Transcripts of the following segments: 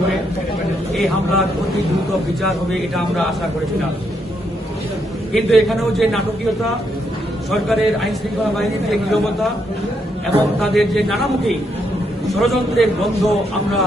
করে এই হামলার অতি দ্রুত বিচার হবে, এটা আমরা আশা করেছিলাম কিন্তু এখানেও যে নাটকীয়তা, সরকারের আইন শৃঙ্খলা বাহিনীর যে নীরবতা এবং তাদের যে নানামুখী ষড়যন্ত্রের গন্ধ আমরা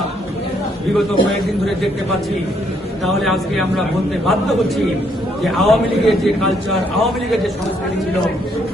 বিগত কয়েকদিন ধরে দেখতে পাচ্ছি, তাহলে আজকে আমরা বলতে বাধ্য হচ্ছি যে আওয়ামী লীগের যে কালচার আওয়ামী লীগের যে সংস্কৃতি ছিল,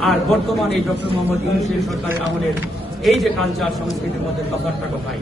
আর বর্তমান ডক্টর মোহাম্মদ ইউনুসের সরকারের আমলের এই যে কালচার সংস্কৃতির মধ্যে তফাৎটা কোথায়?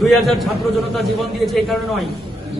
দুই হাজার ছাত্র জনতা জীবন দিয়েছে এই কারণে নয়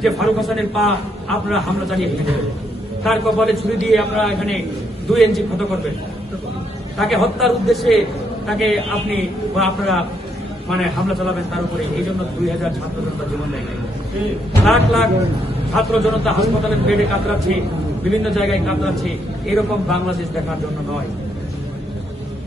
যে ফারুক হাসানের পা আপনারা হামলা চালিয়ে ভেঙে দেবেন। তার কপালে ছুরি দিয়ে আমরা এখানে দুই ইঞ্চি ক্ষত করবেন। তাকে হত্যার উদ্দেশ্যে তাকে আপনি আপনারা মানে হামলা চালাবেন তার উপরে। এই জন্য দুই হাজার ছাত্র জনতা জীবন দেয়। লাখ লাখ ছাত্র জনতা হাসপাতালের বেডে কাতরাচ্ছে, বিভিন্ন জায়গায় কাতরাচ্ছে। এরকম বাংলাদেশ দেখার জন্য নয়।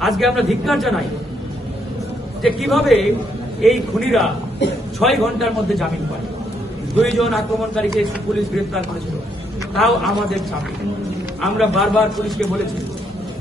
আজকে আমরা ধিক্কার জানাই যে কীভাবে এই খুনিরা ছয় ঘণ্টার মধ্যে জামিন পায়। দুইজন আক্রমণকারীকে পুলিশ গ্রেফতার করেছিল, তাও আমাদের চাপে। আমরা বারবার পুলিশকে বলেছি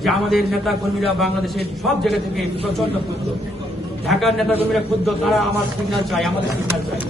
যে আমাদের নেতা কর্মীরা বাংলাদেশের সব জায়গা থেকে প্রচণ্ড ক্ষুদ্র ঢাকার নেতা কর্মীরা ক্ষুদ্র তারা আমার সিগন্যাল চাই আমাদের সিগন্যাল চাই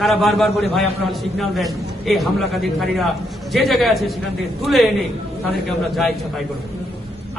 তারা বারবার বলে, ভাই, আপনারা সিগন্যাল দেন। এই হামলাকারীকারীরা যে জায়গায় আছে সেখান থেকে তুলে এনে তাদেরকে আমরা যা ইচ্ছা তাই করব।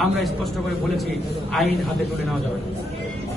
আমরা স্পষ্ট করে বলেছি, আইন হাতে তুলে নেওয়া যাবে না।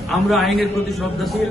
আমরা আইনের প্রতি শ্রদ্ধাশীল,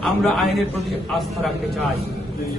আমরা আইনের প্রতি আস্থা রাখতে চাই।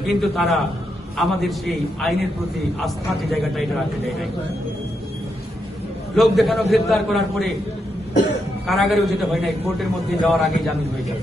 কিন্তু তারা আমাদের সেই আইনের প্রতি আস্থা যে জায়গাটা এটা রাখতে দেয় নাই। লোক দেখানো, গ্রেপ্তার করার পরে কারাগারেও যেটা হয় নাই, কোর্টের মধ্যে যাওয়ার আগে জামিন হয়ে যায়।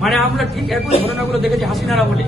মানে আমরা ঠিক একই ঘটনাগুলো দেখেছি হাসিনারা বলে।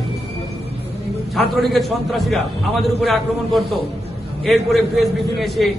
ছাত্রলীগের সন্ত্রাসীরা আমাদের উপরে আক্রমণ করত। এরপরে প্রেস ব্রিফিং এসে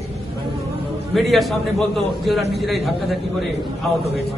মিডিয়ার সামনে বলতো যে ওরা নিজেরাই ধাক্কাধাক্কি করে আহত হয়েছে।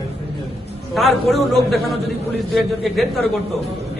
তারপরেও লোক দেখানো যদি পুলিশ দু একজনকে গ্রেপ্তার করতো,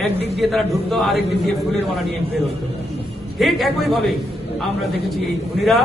একদিক দিয়ে তারা ঢুকতো আরেক দিক দিয়ে ফুলের মালা নিয়ে বের হতো। ঠিক একইভাবে আমরা দেখেছি এই খুনিরা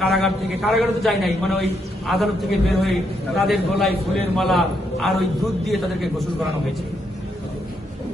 কারাগার থেকে, কারাগারে তো যায় নাই মানে ওই আদালত থেকে বের হয়ে তাদের গলায় ফুলের মালা আর ওই দুধ দিয়ে তাদেরকে গোসল করানো হয়েছে।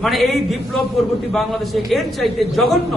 মানে এই বিপ্লব পরবর্তী বাংলাদেশে এর চাইতে জঘন্য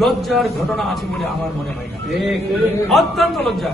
লজ্জার ঘটনা আছে বলে আমার মনে হয় না। অত্যন্ত লজ্জা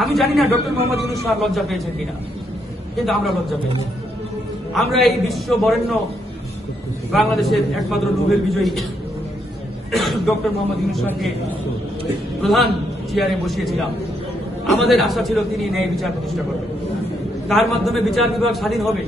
আমি জানি না ডক্টর মোহাম্মদ ইউনুস লজ্জা পেয়েছেন কিনা, কিন্তু আমরা লজ্জা পেয়েছি। আমরা এই বিশ্ব বরেণ্য বাংলাদেশের একমাত্র নোবেল বিজয়ী ডক্টর মোহাম্মদ ইউনুস স্যারকে প্রধান চেয়ারে বসিয়েছিলাম। আমাদের আশা ছিল তিনি ন্যায় বিচার প্রতিষ্ঠা করবেন। তার মাধ্যমে বিচার বিভাগ স্বাধীন হবে।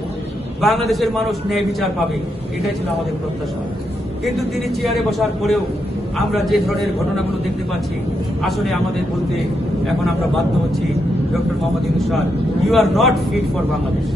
বাংলাদেশের মানুষ ন্যায় বিচার পাবে। এটাই ছিল আমাদের প্রত্যাশা। কিন্তু তিনি চেয়ারে বসার পরেও আমরা যে ধরনের ঘটনাগুলো দেখতে পাচ্ছি, আসলে আমাদের বলতে এখন আমরা বাধ্য হচ্ছি, doctor Mohammad Yunus sir you are not fit for Bangladesh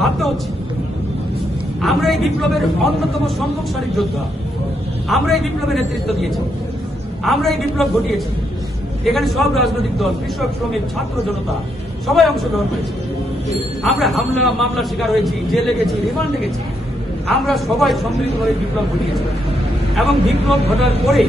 বাধ্য হচ্ছি। আমরা এই বিপ্লবের অন্যতম সম্মুখসারী যোদ্ধা। আমরা এই বিপ্লবের নেতৃত্ব দিয়েছি। আমরা এই বিপ্লব ঘটিয়েছি। এখানে সব রাজনৈতিক দল, কৃষক, শ্রমিক, ছাত্র, জনতা, সবাই অংশগ্রহণ করেছে। আমরা হামলা, মামলার শিকার হয়েছি, জেলে গেছি, রিমান্ডে গেছি। আমরা সবাই সম্মিলিত হয়ে বিপ্লব ঘটিয়েছি। এবং বিপ্লব ঘটার পরে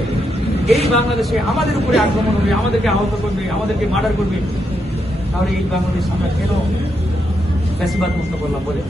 এই বাংলাদেশে আমাদের উপরে আক্রমণ হবে, আমাদেরকে আহত করবে, আমাদেরকে মার্ডার করবে। তাহলে এই বাংলাদেশ আমরা কেন ফ্যাসিবাদ মুক্ত করলাম বলে?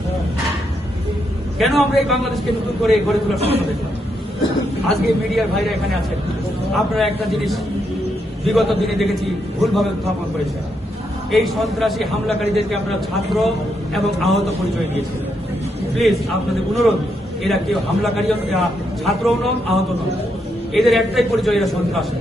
কেন আমরা এই বাংলাদেশকে নতুন করে গড়ে তোলার স্বপ্ন দেখলাম? আজকে মিডিয়ার ভাইরা এখানে আছেন। আপনারা একটা জিনিস বিগত দিনে দেখেছি, ভুলভাবে উত্থাপন করেছে। এই সন্ত্রাসী হামলাকারীদেরকে আপনারা ছাত্র এবং আহত পরিচয় দিয়েছে। প্লিজ, আপনাদের অনুরোধ, এরা কেউ হামলাকারীও ছাত্রও নন আহত নন এদের একটাই পরিচয় এরা সন্ত্রাসী।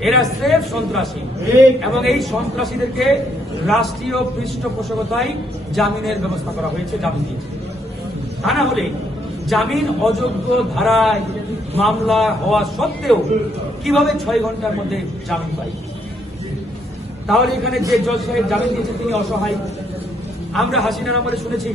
এরা স্রেফ সন্ত্রাসী। এবং এই সন্ত্রাসীদেরকে রাষ্ট্রীয় পৃষ্ঠপোষকতায় জামিনের ব্যবস্থা করা হয়েছে জামিন দিয়েছে। তা না হলে জামিন অযোগ্য ধারায় মামলা হওয়া সত্ত্বেও কীভাবে ছয় ঘণ্টার মধ্যে জামিন পাই? তাহলে এখানে যে জজ সাহেব জামিন দিয়েছে তিনি অসহায়। আমরা হাসিনার আমলে শুনেছি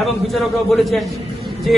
এবং বিচারকরাও বলেছেন যে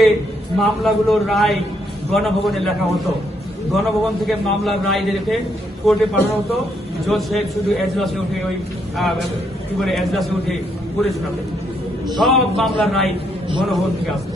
মামলাগুলোর রায় গণভবনে লেখা হতো। গণভবন থেকে মামলার রায় রেখে কোর্টে পাঠানো হতো। জজ সাহেব শুধু এজলাসে উঠে ওই কি বলে, এজলাসে উঠে করে শোনাতেন সব মামলার রায় গণভবন থেকে আসতো।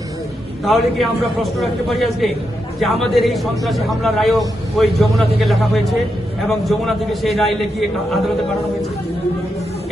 তাহলে কি আমরা প্রশ্ন রাখতে পারি আজকে? যে আমাদের এই সন্ত্রাসী হামলার রায়ও ওই যমুনা থেকে লেখা হয়েছে এবং যমুনা থেকে সেই রায় লিখিয়ে আদালতে পাঠানো হয়েছে?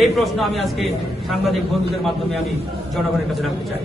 এই প্রশ্ন আমি আজকে সাংবাদিক বন্ধুদের মাধ্যমে আমি জনগণের কাছে রাখতে চাই।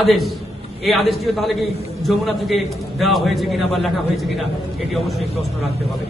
আদেশ। এই আদেশটিও তাহলে কি যমুনা থেকে দেওয়া হয়েছে কিনা বা লেখা হয়েছে কিনা, এটি অবশ্যই প্রশ্ন রাখতে হবে।